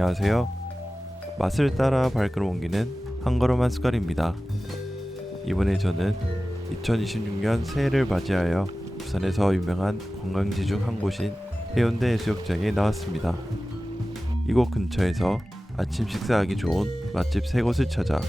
안녕하세요. 맛을 따라 발걸음 옮기는 한 걸음 한 숟갈입니다. 이번에 저는 2026년 새해를 맞이하여 부산에서 유명한 관광지 중 한 곳인 해운대 해수욕장에 나왔습니다. 이곳 근처에서 아침 식사하기 좋은 맛집 세 곳을 찾아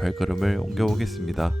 발걸음을 옮겨보겠습니다.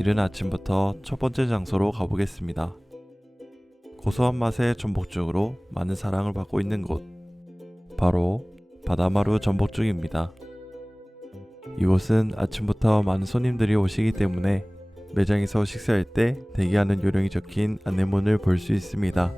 이른 아침부터 첫 번째 장소로 가보겠습니다. 고소한 맛의 전복죽으로 많은 사랑을 받고 있는 곳. 바로 바다마루 전복죽입니다. 이곳은 아침부터 많은 손님들이 오시기 때문에 매장에서 식사할 때 대기하는 요령이 적힌 안내문을 볼 수 있습니다.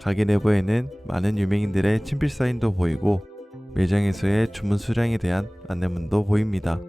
가게 내부에는 많은 유명인들의 친필 사인도 보이고 매장에서의 주문 수량에 대한 안내문도 보입니다.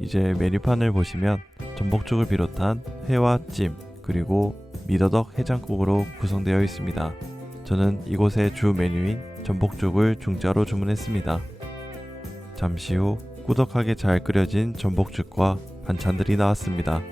이제 메뉴판을 보시면 전복죽을 비롯한 회와 찜 그리고 미더덕 해장국으로 구성되어 있습니다. 저는 이곳의 주 메뉴인 전복죽을 중짜로 주문했습니다. 잠시 후 꾸덕하게 잘 끓여진 전복죽과 반찬들이 나왔습니다.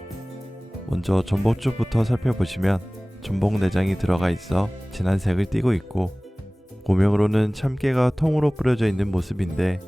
먼저 전복죽부터 살펴보시면 전복 내장이 들어가 있어 진한 색을 띠고 있고 고명으로는 참깨가 통으로 뿌려져 있는 모습인데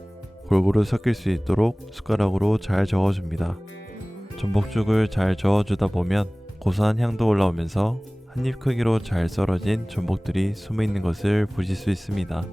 골고루 섞일 수 있도록 숟가락으로 잘 저어줍니다. 전복죽을 잘 저어주다 보면 고소한 향도 올라오면서 한입 크기로 잘 썰어진 전복들이 숨어 있는 것을 보실 수 있습니다.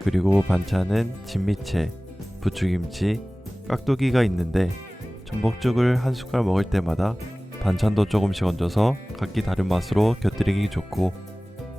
그리고 반찬은 진미채, 부추김치, 깍두기가 있는데 전복죽을 한 숟갈 먹을 때마다 반찬도 조금씩 얹어서 각기 다른 맛으로 곁들이기 좋고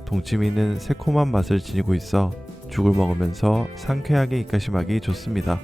동치미는 새콤한 맛을 지니고 있어 죽을 먹으면서 상쾌하게 입가심하기 좋습니다.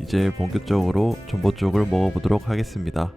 이제 본격적으로 전복죽을 먹어보도록 하겠습니다.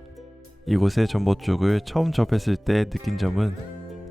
이곳의 전복죽을 처음 접했을 때 느낀 점은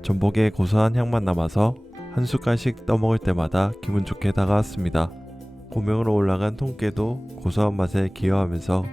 전복의 고소한 향만 남아서 한 숟갈씩 떠먹을 때마다 기분 좋게 다가왔습니다. 고명으로 올라간 통깨도 고소한 맛에 기여하면서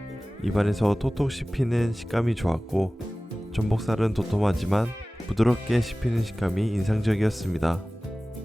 입안에서 톡톡 씹히는 식감이 좋았고 전복살은 도톰하지만 부드럽게 씹히는 식감이 인상적이었습니다.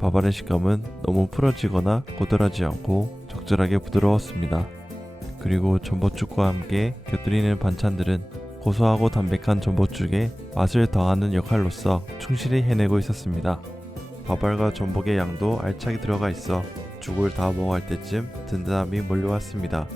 밥알의 식감은 너무 풀어지거나 고들하지 않고 적절하게 부드러웠습니다. 그리고 전복죽과 함께 곁들이는 반찬들은 고소하고 담백한 전복죽에 맛을 더하는 역할로서 충실히 해내고 있었습니다. 밥알과 전복의 양도 알차게 들어가 있어 죽을 다 먹어갈 때쯤 든든함이 몰려왔습니다.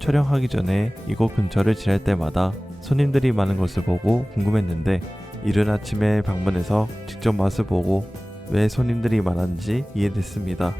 촬영하기 전에 이곳 근처를 지날 때마다 손님들이 많은 것을 보고 궁금했는데 이른 아침에 방문해서 직접 맛을 보고 왜 손님들이 많았는지 이해됐습니다.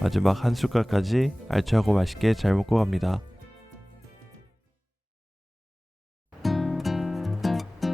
마지막 한 숟갈까지 알차고 맛있게 잘 먹고 갑니다.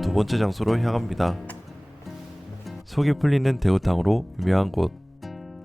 두 번째 장소로 향합니다. 속이 풀리는 대구탕으로 유명한 곳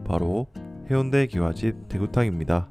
바로 해운대 기와집 대구탕입니다.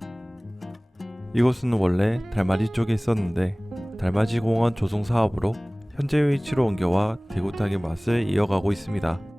이곳은 원래 달맞이 쪽에 있었는데 달맞이 공원 조성 사업으로 현재 위치로 옮겨와 대구탕의 맛을 이어가고 있습니다.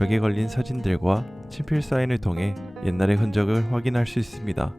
벽에 걸린 사진들과 친필 사인을 통해 옛날의 흔적을 확인할 수 있습니다.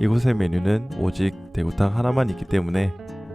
이곳의 메뉴는 오직 대구탕 하나만 있기 때문에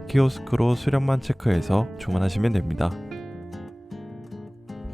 키오스크로 수량만 체크해서 주문하시면 됩니다.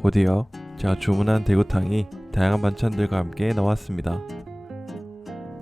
곧이어 제가 주문한 대구탕이 다양한 반찬들과 함께 나왔습니다.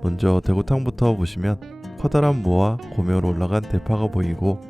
먼저 대구탕부터 보시면 커다란 무와 고명으로 올라간 대파가 보이고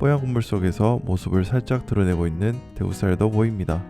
뽀얀 국물 속에서 모습을 살짝 드러내고 있는 대구살도 보입니다.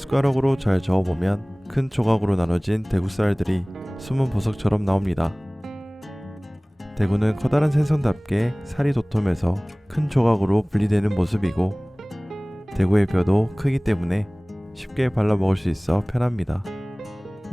숟가락으로 잘 저어보면 큰 조각으로 나눠진 대구살들이 숨은 보석처럼 나옵니다. 대구는 커다란 생선답게 살이 도톰해서 큰 조각으로 분리되는 모습이고 대구의 뼈도 크기 때문에 쉽게 발라 먹을 수 있어 편합니다.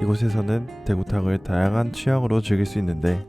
이곳에서는 대구탕을 다양한 취향으로 즐길 수 있는데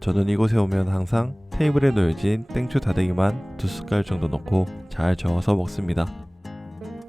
저는 이곳에 오면 항상 테이블에 놓여진 땡초 다대기만 두 숟갈 정도 넣고 잘 저어서 먹습니다.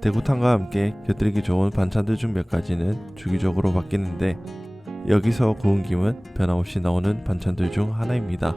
대구탕과 함께 곁들이기 좋은 반찬들 중 몇 가지는 주기적으로 바뀌는데 여기서 구운 김은 변함없이 나오는 반찬들 중 하나입니다.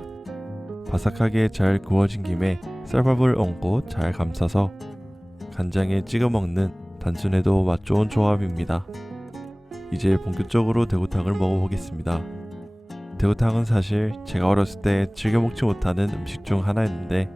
바삭하게 잘 구워진 김에 쌀밥을 얹고 잘 감싸서 간장에 찍어 먹는 단순해도 맛 좋은 조합입니다. 이제 본격적으로 대구탕을 먹어보겠습니다. 대구탕은 사실 제가 어렸을 때 즐겨 먹지 못하는 음식 중 하나였는데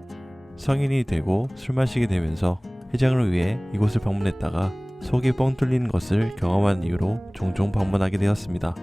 성인이 되고 술 마시게 되면서 해장을 위해 이곳을 방문했다가 속이 뻥 뚫리는 것을 경험한 이후로 종종 방문하게 되었습니다.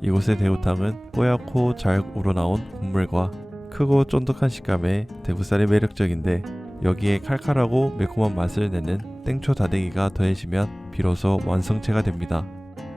이곳의 대구탕은 뽀얗고 잘 우러나온 국물과 크고 쫀득한 식감에 대구살이 매력적인데 여기에 칼칼하고 매콤한 맛을 내는 땡초 다대기가 더해지면 비로소 완성체가 됩니다.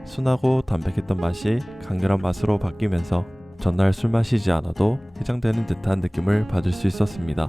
순하고 담백했던 맛이 강렬한 맛으로 바뀌면서 전날 술 마시지 않아도 해장되는 듯한 느낌을 받을 수 있었습니다.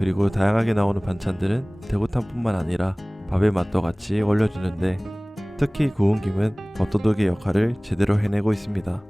그리고 다양하게 나오는 반찬들은 대구탕뿐만 아니라 밥의 맛도 같이 올려주는데 특히 구운 김은 밥도둑의 역할을 제대로 해내고 있습니다.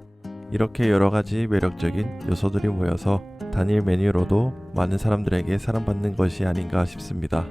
이렇게 여러 가지 매력적인 요소들이 모여서 단일 메뉴로도 많은 사람들에게 사랑받는 것이 아닌가 싶습니다.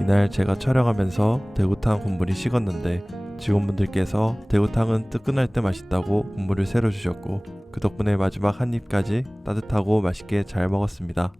이날 제가 촬영하면서 대구탕 국물이 식었는데 직원분들께서 대구탕은 뜨끈할 때 맛있다고 국물을 새로 주셨고 그 덕분에 마지막 한 입까지 따뜻하고 맛있게 잘 먹었습니다.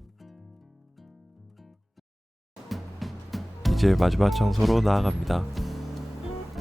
이제 마지막 장소로 나아갑니다.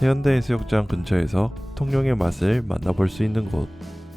해운대 해수욕장 근처에서 통영의 맛을 만나볼 수 있는 곳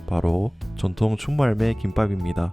바로 전통 충말매 김밥입니다.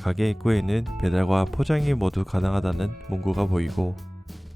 가게 입구에는 배달과 포장이 모두 가능하다는 문구가 보이고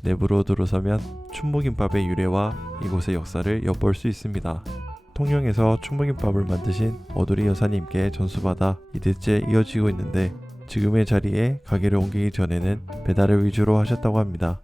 내부로 들어서면 춘무김밥의 유래와 이곳의 역사를 엿볼 수 있습니다. 통영에서 춘무김밥을 만드신 어두리 여사님께 전수받아 이대째 이어지고 있는데 지금의 자리에 가게를 옮기기 전에는 배달을 위주로 하셨다고 합니다.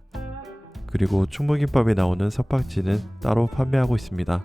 그리고 충무김밥에 나오는 석박지는 따로 판매하고 있습니다.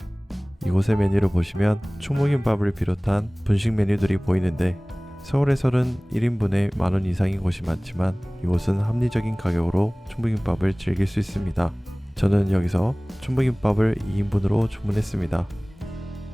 이곳의 메뉴를 보시면 충무김밥을 비롯한 분식 메뉴들이 보이는데 서울에서는 1인분에 만원 이상인 곳이 많지만 이곳은 합리적인 가격으로 충무김밥을 즐길 수 있습니다. 저는 여기서 충무김밥을 2인분으로 주문했습니다.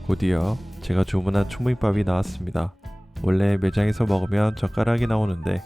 곧이어 제가 주문한 충무김밥이 나왔습니다. 원래 매장에서 먹으면 젓가락이 나오는데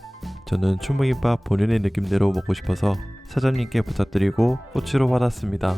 저는 충무김밥 본연의 느낌대로 먹고 싶어서 사장님께 부탁드리고 꼬치로 받았습니다.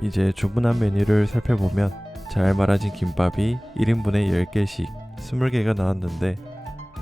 이제 주문한 메뉴를 살펴보면 잘 말아진 김밥이 1인분에 10개씩 20개가 나왔는데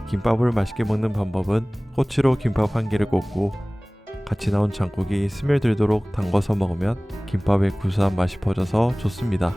김밥을 맛있게 먹는 방법은 꼬치로 김밥 한 개를 꽂고 같이 나온 장국이 스며들도록 담궈서 먹으면 김밥의 구수한 맛이 퍼져서 좋습니다.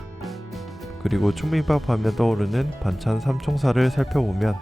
그리고 충무김밥 하면 떠오르는 반찬 삼총사를 살펴보면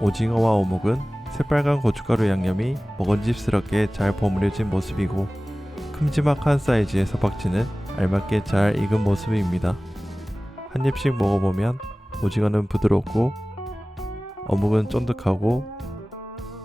오징어와 어묵은 새빨간 고춧가루 양념이 먹은집스럽게 잘 버무려진 모습이고 큼지막한 사이즈의 서박지는 알맞게 잘 익은 모습입니다. 한 입씩 먹어보면 오징어는 부드럽고 어묵은 쫀득하고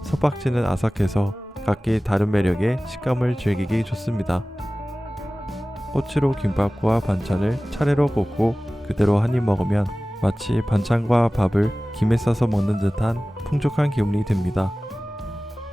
석박지는 아삭해서 각기 다른 매력의 식감을 즐기기 좋습니다. 꼬치로 김밥과 반찬을 차례로 꽂고 그대로 한 입 먹으면 마치 반찬과 밥을 김에 싸서 먹는 듯한 풍족한 기분이 듭니다.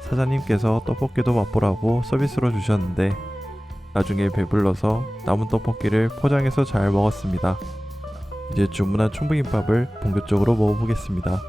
사장님께서 떡볶이도 맛보라고 서비스로 주셨는데 나중에 배불러서 남은 떡볶이를 포장해서 잘 먹었습니다. 이제 주문한 충무김밥을 본격적으로 먹어보겠습니다.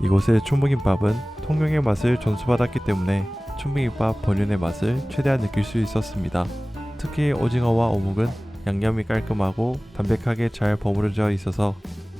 이곳의 충무김밥은 통영의 맛을 전수받았기 때문에 충무김밥 본연의 맛을 최대한 느낄 수 있었습니다. 특히 오징어와 어묵은 양념이 깔끔하고 담백하게 잘 버무려져 있어서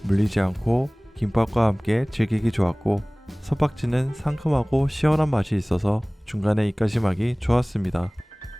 물리지 않고 김밥과 함께 즐기기 좋았고 석박지는 상큼하고 시원한 맛이 있어서 중간에 입가심하기 좋았습니다.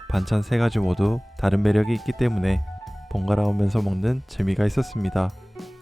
반찬 세 가지 모두 다른 매력이 있기 때문에 번갈아 오면서 먹는 재미가 있었습니다.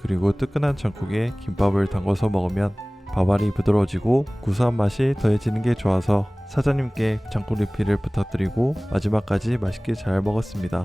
그리고 뜨끈한 장국에 김밥을 담궈서 먹으면 밥알이 부드러워지고 구수한 맛이 더해지는 게 좋아서 사장님께 장국 리필을 부탁드리고 마지막까지 맛있게 잘 먹었습니다.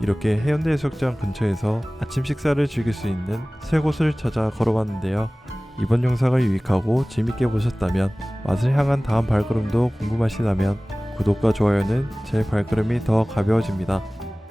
이렇게 해운대 해수욕장 근처에서 아침 식사를 즐길 수 있는 세 곳을 찾아 걸어봤는데요. 이번 영상을 유익하고 재밌게 보셨다면 맛을 향한 다음 발걸음도 궁금하시다면 구독과 좋아요는 제 발걸음이 더 가벼워집니다.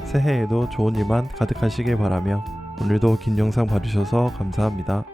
새해에도 좋은 일만 가득하시길 바라며 오늘도 긴 영상 봐주셔서 감사합니다.